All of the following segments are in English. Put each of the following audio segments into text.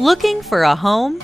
Looking for a home?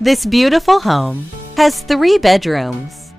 This beautiful home has three bedrooms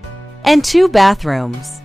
and two bathrooms.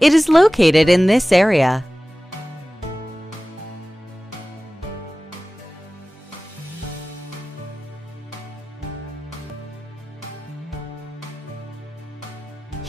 It is located in this area.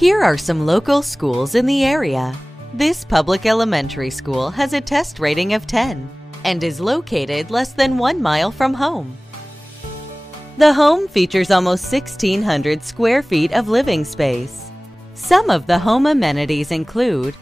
Here are some local schools in the area. This public elementary school has a test rating of 10 and is located less than one mile from home. The home features almost 1,600 square feet of living space. Some of the home amenities include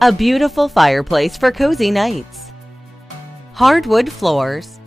a beautiful fireplace for cozy nights, hardwood floors,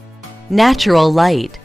natural light.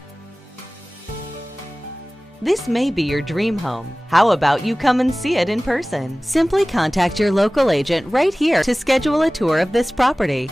This may be your dream home. How about you come and see it in person? Simply contact your local agent right here to schedule a tour of this property.